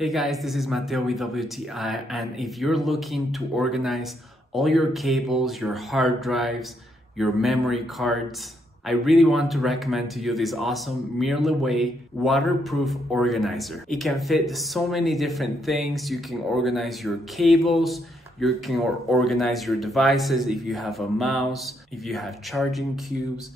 Hey guys, this is Mateo with WTI and if you're looking to organize all your cables, your hard drives, your memory cards, I really want to recommend to you this awesome MIRLEWAIY waterproof organizer. It can fit so many different things. You can organize your cables, you can organize your devices if you have a mouse, if you have charging cubes,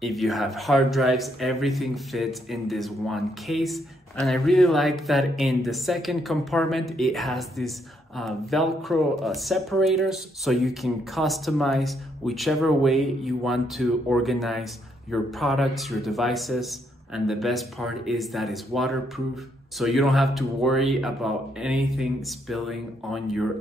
if you have hard drives, everything fits in this one case. And I really like that in the second compartment, it has this uh, Velcro uh, separators so you can customize whichever way you want to organize your products, your devices. And the best part is that it's waterproof so you don't have to worry about anything spilling on your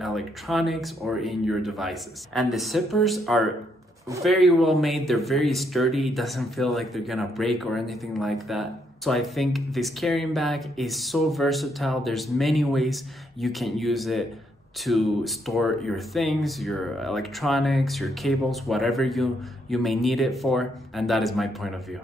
electronics or in your devices. And the zippers are very well made. They're very sturdy. Doesn't feel like they're gonna break or anything like that. So I think this carrying bag is so versatile. There's many ways you can use it to store your things, your electronics, your cables, whatever you, you may need it for. And that is my point of view.